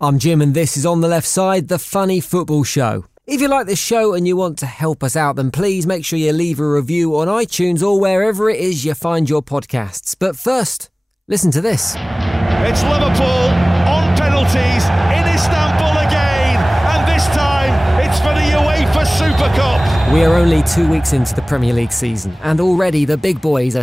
I'm Jim, and this is On the Left Side, the funny football show. If you like this show and you want to help us out, then please make sure you leave a review on iTunes or wherever it is you find your podcasts. But first, listen to this. It's Liverpool on penalties in Istanbul again, and this time it's for the UEFA Super Cup. We are only two weeks into the Premier League season, and already the big boys are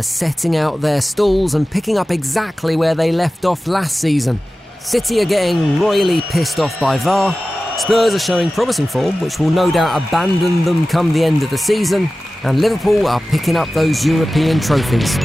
setting out their stalls and picking up exactly where they left off last season. City are getting royally pissed off by VAR. Spurs are showing promising form, which will no doubt abandon them come the end of the season. And Liverpool are picking up those European trophies.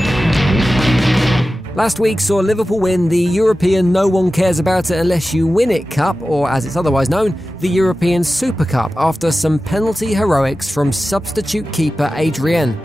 Last week saw Liverpool win the European No One Cares About It Unless You Win It Cup, or as it's otherwise known, the European Super Cup, after some penalty heroics from substitute keeper Adrian.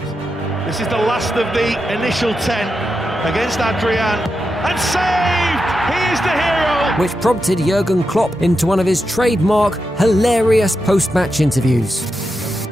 This is the last of the initial 10 against Adrian. And saved! He is the hero! Which prompted Jurgen Klopp into one of his trademark hilarious post-match interviews.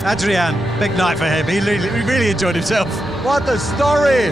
Adrian, big night for him. He really, he really enjoyed himself. What a story!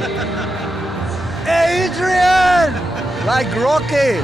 Adrian! Like Rocky!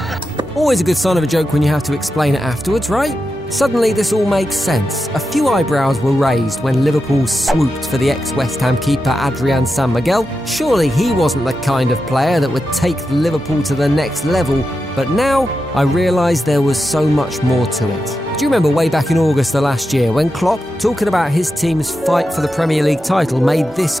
Always a good sign of a joke when you have to explain it afterwards, right? Suddenly, this all makes sense. A few eyebrows were raised when Liverpool swooped for the ex West Ham keeper Adrian San Miguel. Surely he wasn't the kind of player that would take Liverpool to the next level, but now I realise there was so much more to it. Do you remember way back in August of last year when Klopp, talking about his team's fight for the Premier League title, made this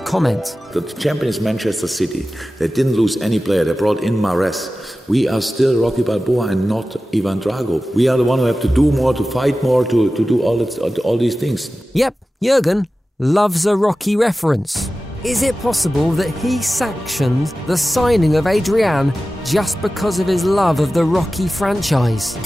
comment? The champion is Manchester City. They didn't lose any player. They brought in Mahrez. We are still Rocky Balboa and not Ivan Drago. We are the one who have to do more, to fight more, to, to do all, all these things. Yep, Jurgen loves a Rocky reference. Is it possible that he sanctioned the signing of Adrian just because of his love of the Rocky franchise?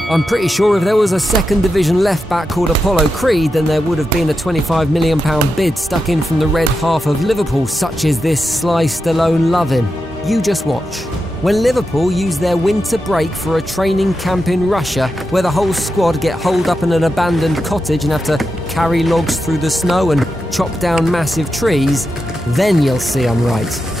I'm pretty sure if there was a second division left back called Apollo Creed, then there would have been a £25 million bid stuck in from the red half of Liverpool, such as this Sly Stallone loving. You just watch. When Liverpool use their winter break for a training camp in Russia, where the whole squad get holed up in an abandoned cottage and have to carry logs through the snow and chop down massive trees, then you'll see I'm right.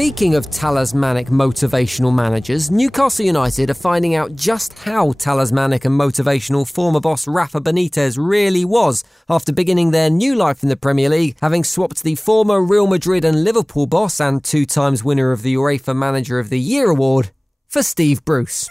Speaking of talismanic motivational managers, Newcastle United are finding out just how talismanic and motivational former boss Rafa Benitez really was after beginning their new life in the Premier League, having swapped the former Real Madrid and Liverpool boss and two times winner of the UEFA Manager of the Year award for Steve Bruce.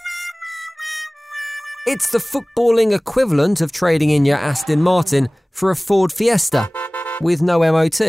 It's the footballing equivalent of trading in your Aston Martin for a Ford Fiesta with no MOT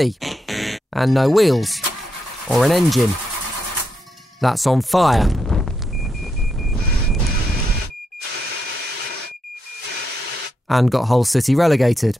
and no wheels or an engine that's on fire. And got Hull City relegated.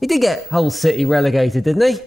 He did get Hull City relegated, didn't he?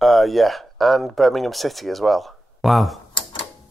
Uh, yeah, and Birmingham City as well. Wow.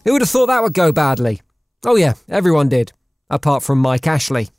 Who would have thought that would go badly? Oh, yeah, everyone did, apart from Mike Ashley.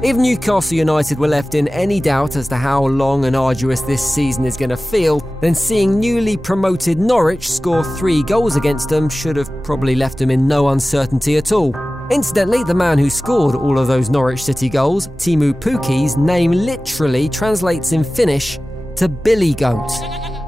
If Newcastle United were left in any doubt as to how long and arduous this season is going to feel, then seeing newly promoted Norwich score three goals against them should have probably left them in no uncertainty at all. Incidentally, the man who scored all of those Norwich City goals, Teemu Pukki's name literally translates in Finnish to Billy Goat.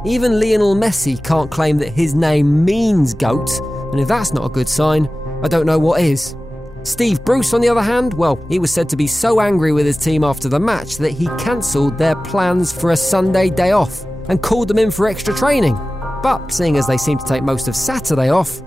Even Lionel Messi can't claim that his name means goat, and if that's not a good sign, I don't know what is. Steve Bruce, on the other hand, well, he was said to be so angry with his team after the match that he cancelled their plans for a Sunday day off and called them in for extra training. But seeing as they seem to take most of Saturday off,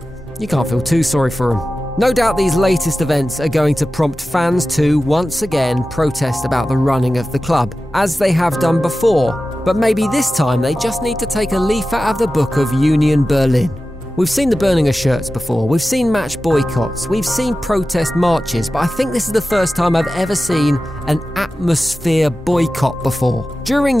you can't feel too sorry for them. No doubt these latest events are going to prompt fans to once again protest about the running of the club, as they have done before. But maybe this time they just need to take a leaf out of the book of Union Berlin. We've seen the burning of shirts before, we've seen match boycotts, we've seen protest marches, but I think this is the first time I've ever seen an atmosphere boycott before. During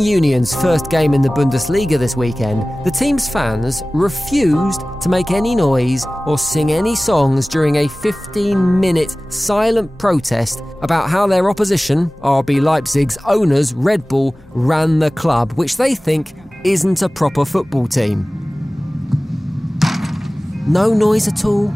Union's first game in the Bundesliga this weekend, the team's fans refused to make any noise or sing any songs during a 15 minute silent protest about how their opposition, RB Leipzig's owners, Red Bull, ran the club, which they think isn't a proper football team. No noise at all,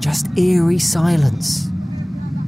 just eerie silence.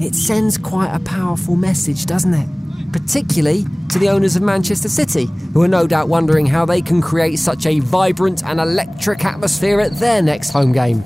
It sends quite a powerful message, doesn't it? Particularly to the owners of Manchester City, who are no doubt wondering how they can create such a vibrant and electric atmosphere at their next home game.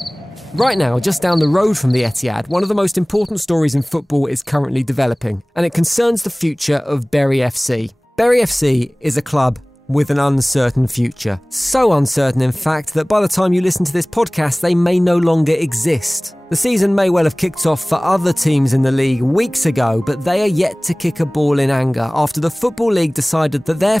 Right now, just down the road from the Etihad, one of the most important stories in football is currently developing, and it concerns the future of Bury FC. Bury FC is a club with an uncertain future. So uncertain, in fact, that by the time you listen to this podcast, they may no longer exist. The season may well have kicked off for other teams in the league weeks ago, but they are yet to kick a ball in anger after the Football League decided that their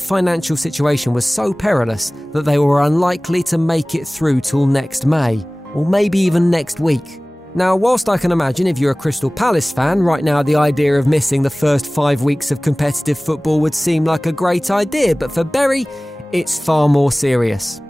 financial situation was so perilous that they were unlikely to make it through till next May, or maybe even next week. Now, whilst I can imagine if you're a Crystal Palace fan, right now the idea of missing the first five weeks of competitive football would seem like a great idea, but for Bury, it's far more serious.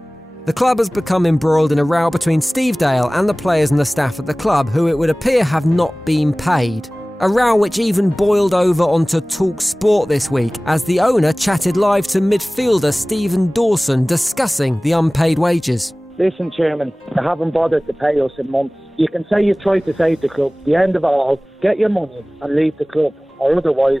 The club has become embroiled in a row between Steve Dale and the players and the staff at the club, who it would appear have not been paid. A row which even boiled over onto Talk Sport this week as the owner chatted live to midfielder Stephen Dawson discussing the unpaid wages. Listen, Chairman, you haven't bothered to pay us in months. You can say you tried to save the club. The end of it all, get your money and leave the club, or otherwise,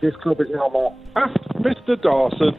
this club is no more. Ask Mr. Dawson,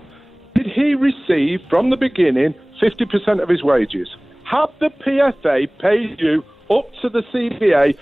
did he receive from the beginning 50% of his wages? Have the PFA paid you up to the CBA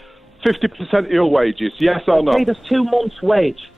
50% of your wages? Yes or no? Paid us two months' wage.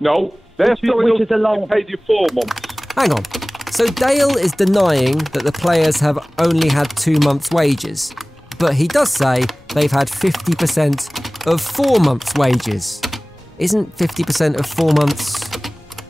No, they're Which- telling which is a long- paid you four months. Hang on. So Dale is denying that the players have only had two months' wages, but he does say they've had 50% of four months' wages. Isn't 50% of four months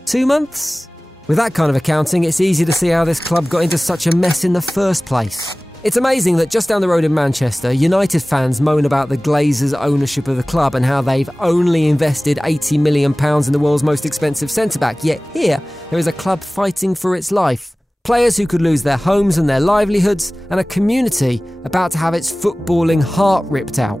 two months? With that kind of accounting, it's easy to see how this club got into such a mess in the first place. It's amazing that just down the road in Manchester, United fans moan about the Glazers' ownership of the club and how they've only invested £80 million in the world's most expensive centre back. Yet here, there is a club fighting for its life. Players who could lose their homes and their livelihoods, and a community about to have its footballing heart ripped out.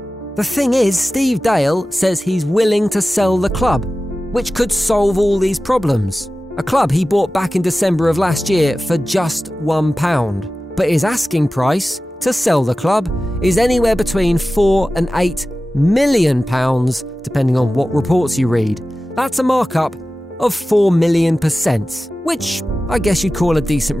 The thing is, Steve Dale says he's willing to sell the club, which could solve all these problems. A club he bought back in December of last year for just £1. But his asking price to sell the club is anywhere between 4 and 8 million pounds, depending on what reports you read. That's a markup of 4 million percent, which I guess you'd call a decent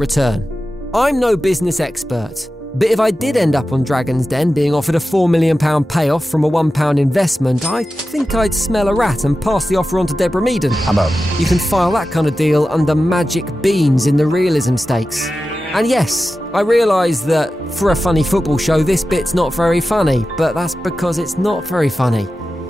return. I'm no business expert, but if I did end up on Dragon's Den being offered a £4 million payoff from a £1 investment, I think I'd smell a rat and pass the offer on to Deborah Meaden. Hello. You can file that kind of deal under magic beans in the realism stakes. And yes, I realise that for a funny football show, this bit's not very funny, but that's because it's not very funny.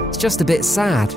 It's just a bit sad.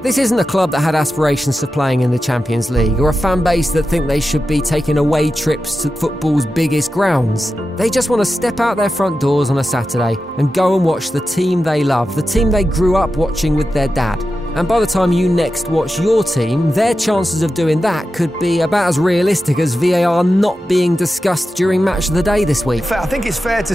This isn't a club that had aspirations of playing in the Champions League or a fan base that think they should be taking away trips to football's biggest grounds. They just want to step out their front doors on a Saturday and go and watch the team they love, the team they grew up watching with their dad. And by the time you next watch your team, their chances of doing that could be about as realistic as VAR not being discussed during match of the day this week. I think it's fair to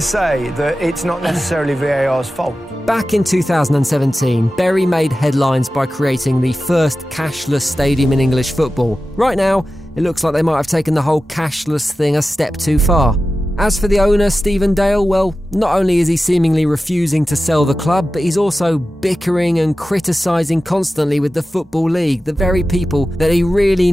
say that it's not necessarily VAR's fault. Back in 2017, Bury made headlines by creating the first cashless stadium in English football. Right now, it looks like they might have taken the whole cashless thing a step too far. As for the owner, Stephen Dale, well, not only is he seemingly refusing to sell the club, but he's also bickering and criticising constantly with the Football League, the very people that he really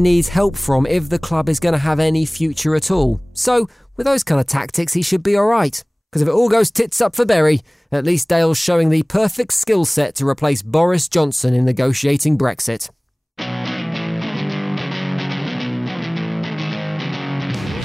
needs help from if the club is going to have any future at all. So, with those kind of tactics, he should be alright. Because if it all goes tits up for Bury, at least Dale's showing the perfect skill set to replace Boris Johnson in negotiating Brexit.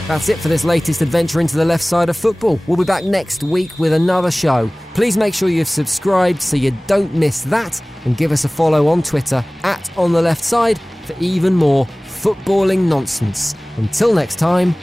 That's it for this latest adventure into the left side of football. We'll be back next week with another show. Please make sure you've subscribed so you don't miss that and give us a follow on Twitter at On The Left Side for even more footballing nonsense. Until next time,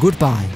goodbye.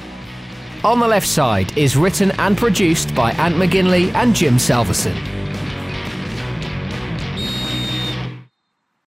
On the Left Side is written and produced by Ant McGinley and Jim Salverson.